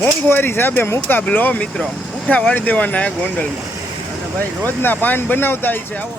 મોંઘવારી હિસાબે મુકાબલો મિત્રો. ઉઠા વાળી દેવાના એ ગોંડલમાં. અને ભાઈ રોજના પાન બનાવતા છે આવો.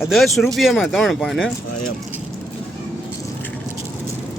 આ દસ રૂપિયામાં ત્રણ પાન હે? એમ.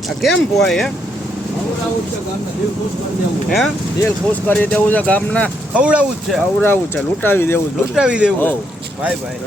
આ કેમ પોવાય હે? હે? દિલ ખુશ કરી દેવું છે ગામના. ખવડાવું જ છે. ખવડાવું છે લૂંટાવી દેવું લૂંટાવી દેવું. ભાઈ ભાઈ.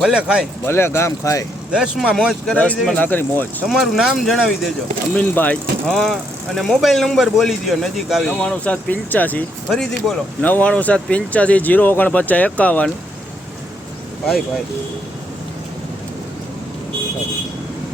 ભલે ખાય. ભલે ગામ ખાય. દસમાં મોજ કરાવી દેવી. નાકરી મોજ. તમારું નામ જણાવી દેજો. અમીનભાઈ. હા અને મોબાઈલ નંબર બોલી દો નજીક આવી. નવ્વાણું સાત પંચ્યાસી. ફરીથી બોલો. નવ્વાણું સાત પંચ્યાસી જીરો ઓગણપચાસ એકાવન. ભાઈ ભાઈ.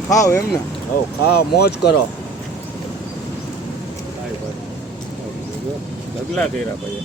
ખાવ એમને હો ખાઓ મોજ કરો. ભાઈ ભાઈ. લગલા કર્યા ભાઈ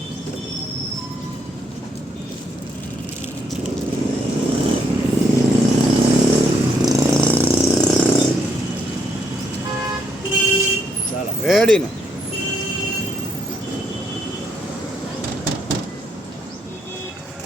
ચાલો રેડી ને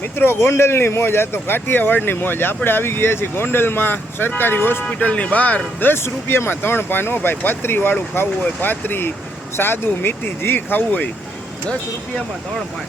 મિત્રો, ગોંડલની મોજ, આ તો કાઠિયાવાડની મોજ. આપણે આવી ગયા છીએ ગોંડલમાં, સરકારી હોસ્પિટલની બહાર. દસ રૂપિયામાં ત્રણ પાન. ભાઈ પાતરી વાળું ખાવું હોય, પાતરી, સાદું, મીઠી જી ખાવું હોય. દસ રૂપિયામાં ત્રણ પાન.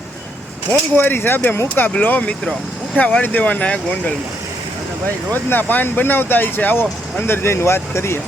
મોંઘવારી સાહેબે મુકાબલો મિત્રો. ઉઠા વાળી દેવાના ગોંડલમાં. અને ભાઈ, રોજના પાન બનાવતા છે આવો, અંદર જઈને વાત કરીએ.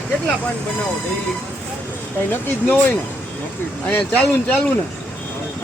કેટલા પાન બનાવો ડેઈલી કઈ નક્કી જ ન હોય ને? અહીંયા ચાલુ ને ચાલુ ને.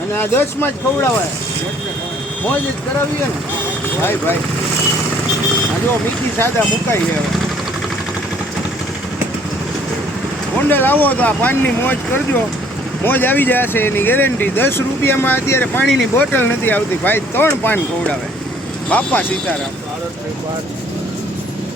અને આ દસમાં જ ખવડાવાય. મોજ જ કરાવીએ ને. ભાઈ ભાઈ. આ જો મીઠી સાદા મુકાઈ છે હવે. ગોંડલ આવો તો આ પાનની મોજ કરજો. મોજ આવી જશે એની ગેરંટી દસ રૂપિયામાં અત્યારે પાણીની બોટલ નથી આવતી. ભાઈ ત્રણ પાન ખવડાવે. બાપા સીતારામ.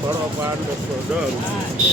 પાડોશની પાન ફળો પાન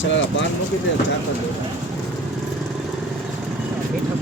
સવારે બહાર મૂકી દે ચાર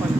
પાંચ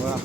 વાહ.